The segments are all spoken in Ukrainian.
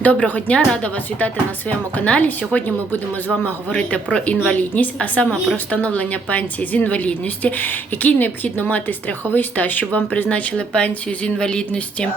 Доброго дня, рада вас вітати на своєму каналі. Сьогодні ми будемо з вами говорити про інвалідність, а саме про встановлення пенсії з інвалідності, який необхідно мати страховий стаж, щоб вам призначили пенсію з інвалідності,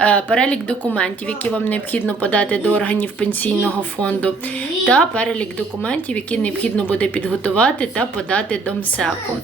е, перелік документів, які вам необхідно подати до органів пенсійного фонду, та перелік документів, які необхідно буде підготувати та подати до МСЕКу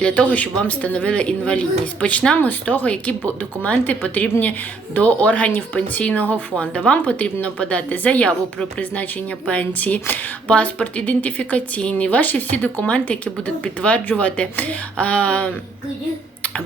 для того, щоб вам встановили інвалідність. Почнемо з того, які документи потрібні до органів пенсійного фонду. Вам потрібно подати заяву про призначення пенсії, паспорт ідентифікаційний, ваші всі документи, які будуть підтверджувати.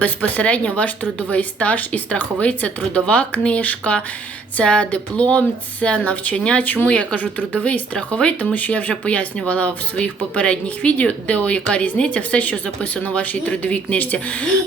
Безпосередньо ваш трудовий стаж і страховий це трудова книжка, це диплом, це навчання. Чому я кажу трудовий і страховий? Тому що я вже пояснювала в своїх попередніх відео, де яка різниця, все, що записано в вашій трудовій книжці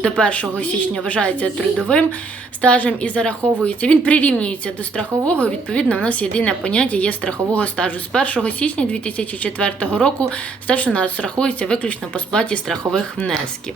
до 1 січня, вважається трудовим стажем і зараховується. Він прирівнюється до страхового. Відповідно, у нас єдине поняття є страхового стажу. З 1 січня 2004 року стаж у нас рахується виключно по сплаті страхових внесків.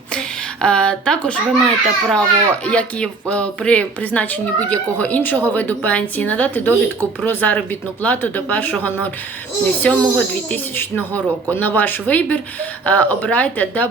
Е, Ви маєте право, як і е, при призначенні будь-якого іншого виду пенсії, надати довідку про заробітну плату до 1.07.2000 року. На ваш вибір е, обирайте, де е,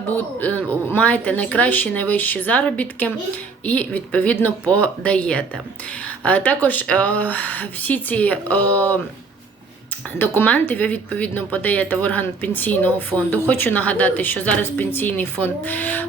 маєте найкращі найвищі заробітки і відповідно подаєте. Також всі ці Документи ви відповідно подаєте в орган пенсійного фонду. Хочу нагадати, що зараз пенсійний фонд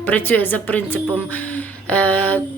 працює за принципом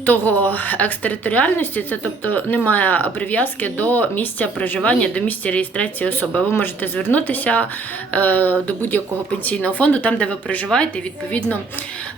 того екстериторіальності, це тобто немає прив'язки до місця проживання, до місця реєстрації особи. Ви можете звернутися е, до будь-якого пенсійного фонду, там де ви проживаєте, відповідно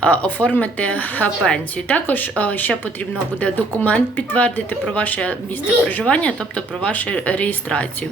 е, оформити е, пенсію. Також е, ще потрібно буде документ підтвердити про ваше місце проживання, тобто про вашу реєстрацію.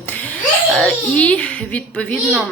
Е, І відповідно.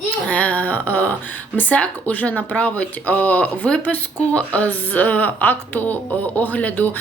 Е, е, МСЕК уже направить е, виписку з акту огляду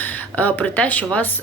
про те, що вас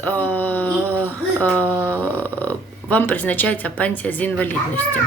вам призначається пенсія з інвалідності.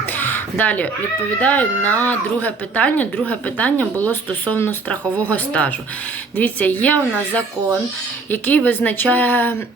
Далі відповідаю на друге питання. Друге питання було стосовно страхового стажу. Дивіться, є у нас закон, який визначає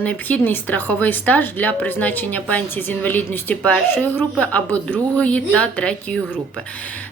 необхідний страховий стаж для призначення пенсії з інвалідності першої групи або другої та третьої групи.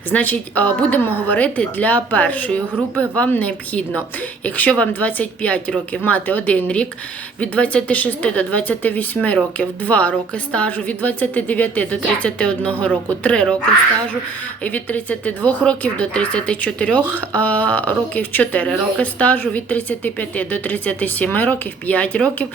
Значить, е, будемо говорити для першої групи. Вам необхідно, якщо вам 25 років, мати один рік, від 26 до 28 років 2 роки стажу, від 29 до 31 року 3 роки стажу, і від 32 років до 34 а, років 4 роки стажу, від 35 до 37 років 5 років.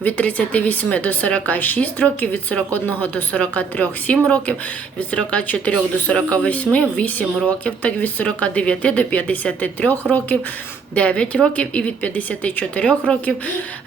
Від 38 до 46 років, від 41 до 43 7 років, від 44 до 48 8 років, так від 49 до 53 років 9 років і від 54 років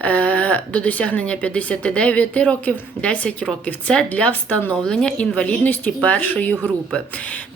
е, до досягнення 59 років 10 років. Це для встановлення інвалідності першої групи.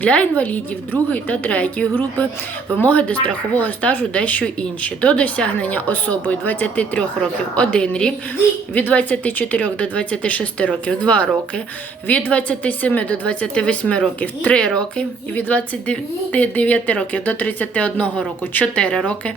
Для інвалідів другої та третьої групи вимоги до страхового стажу дещо інші. До досягнення особою 23 років 1 рік, від 24 до 26 років 2 роки, від 27 до 28 років 3 роки, від 29 років до 31 року 4 роки.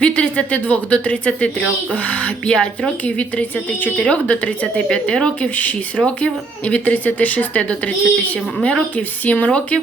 Від 32 до 33 – 5 років, від 34 до 35 років 6 років, від 36 до 37 років 7 років,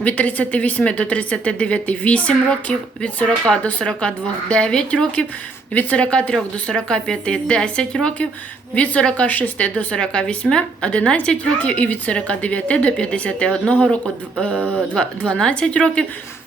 від 38 до 39 8 років, від 40 до 42 9 років, від 43 до 45 10 років, від 46 до 48 11 років і від 49 до 51 року дв- е, 12 років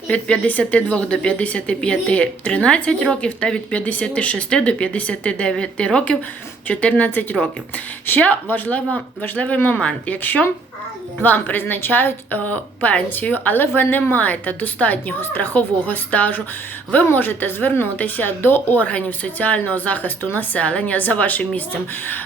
від 52 до 55 13 років та від 56 до 59 років 14 років. Ще важлива, важливий момент. Якщо вам призначають е, пенсію, але ви не маєте достатнього страхового стажу, ви можете звернутися до органів соціального захисту населення за вашим місцем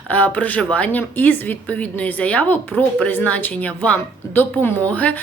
е, проживання із відповідною заявою про призначення вам допомоги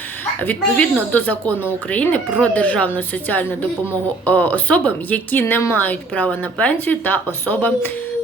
відповідно до закону України про державну соціальну допомогу е, особам, які не мають права на пенсію та особам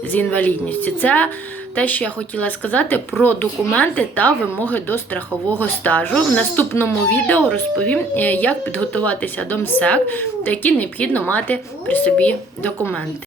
з інвалідністю. Це те, що я хотіла сказати про документи та вимоги до страхового стажу. В наступному відео розповім, е, як підготуватися до МСЕК та які необхідно мати при собі документи.